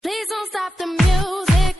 Please don't stop the music.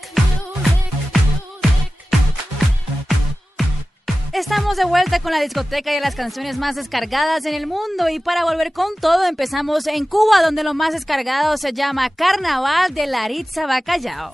Estamos de vuelta con la discoteca y las canciones más descargadas en el mundo y para volver con todo empezamos en Cuba donde lo más descargado se llama Carnaval de Laritza Bacallao.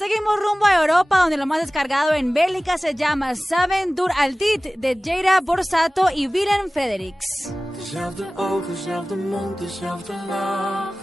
Seguimos rumbo a Europa donde lo más descargado en Bélica se llama Saben Dur Aldit de Jada Borsato y Willem Fredericks. Dezelfde ogen, dezelfde mond, dezelfde lach.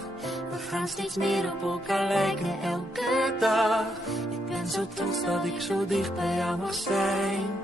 We gaan steeds meer op elkaar lijken elke dag. Ik ben zo trots dat ik zo dicht bij jou mag zijn.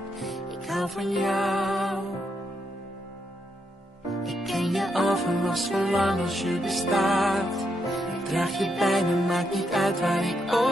Ik hou van jou. Ik ken je al vanaf zo lang als je bestaat. Ik draag je bij me, maakt niet uit waar ik ook.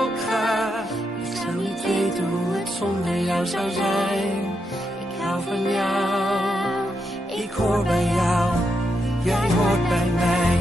Het zonder jou zou zijn. Ik hou van jou. Ik hoor bij jou, jij hoort bij mij.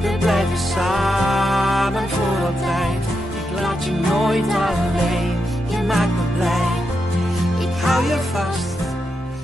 We blijven samen voor altijd. Ik laat je nooit alleen, je maakt me blij. Ik hou je vast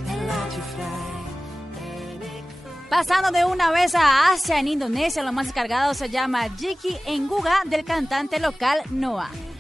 en laat je vrij. En ik Pasando de una vez a Asia, en Indonesia, lo más descargado se llama Jiki Enguga del cantante local Noah.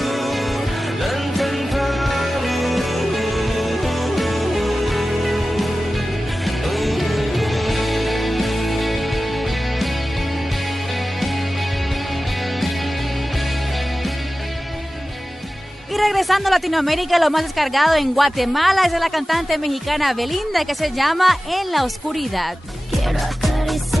Regresando a Latinoamérica, lo más descargado en Guatemala es de la cantante mexicana Belinda que se llama En la Oscuridad. Quiero acariciarte,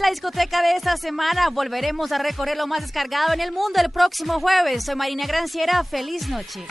la discoteca de esta semana. Volveremos a recorrer lo más descargado en el mundo el próximo jueves. Soy Marina Granciera. Feliz noche.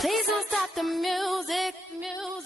Please don't stop the music, music.